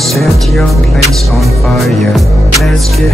set your place on fire. Let's get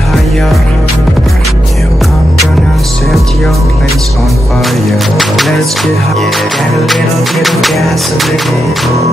pump gonna set your place on fire. Let's get get a little bit of gasoline. To.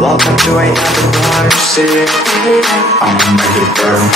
I'ma make it burn.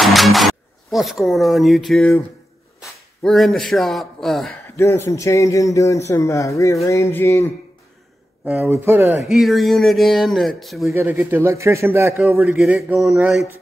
What's going on YouTube? We're in the shop uh, doing some changing, doing some uh, rearranging. Uh, we put a heater unit in that we got to get the electrician back over to get it going right.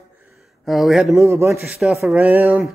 Uh, we had to move a bunch of stuff around.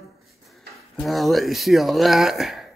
I'll let you see all that.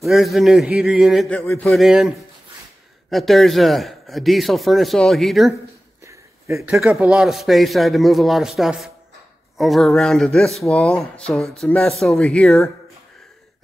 There's the new heater unit that we put in. That there's a, a diesel furnace oil heater. It took up a lot of space. I had to move a lot of stuff over around to this wall. So it's a mess over here.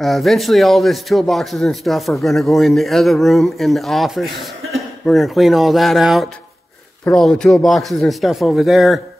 Uh, eventually all this toolboxes and stuff are going to go in the other room in the office. We're going to clean all that out. Put all the toolboxes and stuff over there.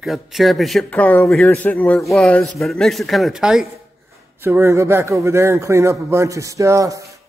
Got the championship car over here sitting where it was, but it makes it kind of tight. So we're going to go back over there and clean up a bunch of stuff.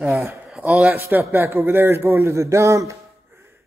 Uh, all that stuff back over there is going to the dump.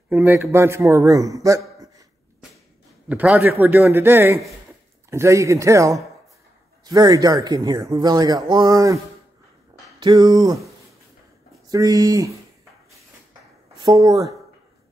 Going to make a bunch more room. But the project we're doing today, as you can tell, it's very dark in here. We've only got one, two, three, four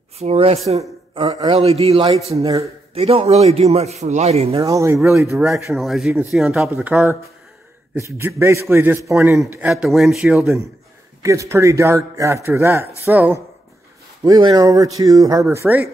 fluorescent uh, LED lights, and they're they don't really do much for lighting. They're only really directional, as you can see on top of the car. It's basically just pointing at the windshield and gets pretty dark after that. So we went over to Harbor Freight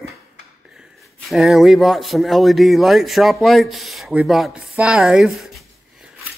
and we bought some LED light shop lights. We bought five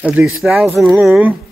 of these thousand loom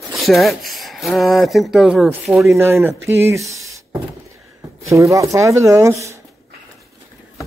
sets. Uh, I think those were 49 a piece. So we bought five of those.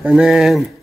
And then,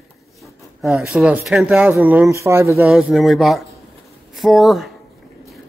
uh, so those 10,000 looms, five of those. And then we bought four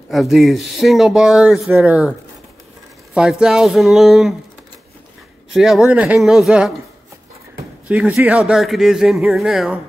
of these single bars that are 5,000 loom. So yeah, we're going to hang those up. So you can see how dark it is in here now.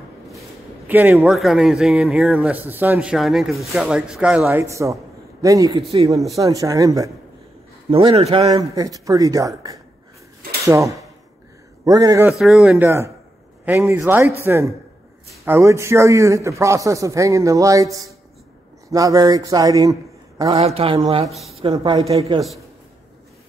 Can't even work on anything in here unless the sun's shining because it's got like skylights. So then you could see when the sun's shining. But in the wintertime, it's pretty dark. So we're going to go through and uh, hang these lights. And I would show you the process of hanging the lights. It's not very exciting. I don't have time lapse. It's going to probably take us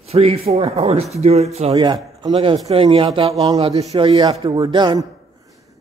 three, four hours to do it. So yeah, I'm not going to string you out that long. I'll just show you after we're done.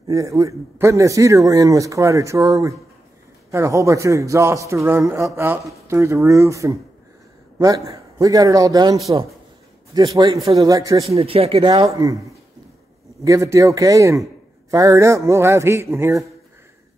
Putting this heater in was quite a chore. We had a whole bunch of exhaust to run up out through the roof. and But we got it all done. So just waiting for the electrician to check it out and give it the okay and fire it up. And we'll have heat in here.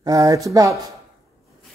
Uh, it's about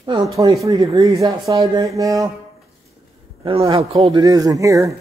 well, 23 degrees outside right now. I don't know how cold it is in here.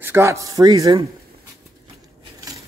Scott's freezing.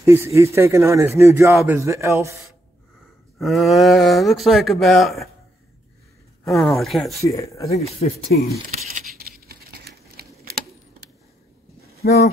He's, he's taking on his new job as the elf. Uh, looks like about, oh, I can't see it. I think it's 15. No,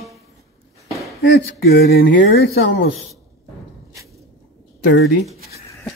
it's good in here. It's almost 30.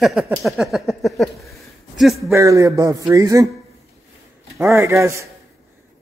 Just barely above freezing. All right, guys.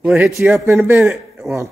We'll hit you up in a minute. Well,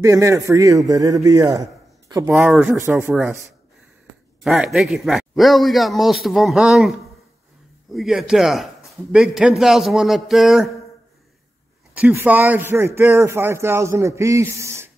be a minute for you, but it'll be a couple hours or so for us. All right, thank you. Bye. Well, we got most of them hung. We got a uh, big 10,000 one up there. Two fives right there, 5,000 apiece.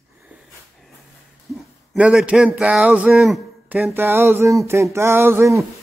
Another 10,000, 10,000, 10,000,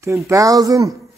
10,000.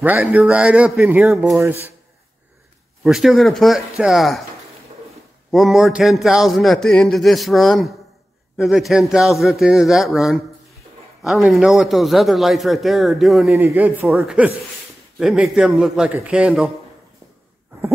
Right to right up in here, boys. We're still going to put uh, one more 10,000 at the end of this run. Another 10,000 at the end of that run. I don't even know what those other lights right there are doing any good for because they make them look like a candle. All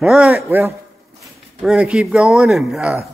right, well, we're going to keep going and uh,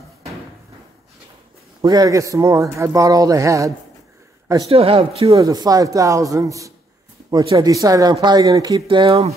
we got to get some more. I bought all they had. I still have two of the 5,000s, which I decided I'm probably going to keep them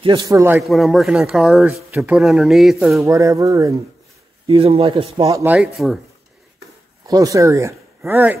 just for like when I'm working on cars to put underneath or whatever and use them like a spotlight for close area. All right.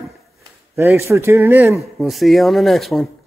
Thanks for tuning in. We'll see you on the next one.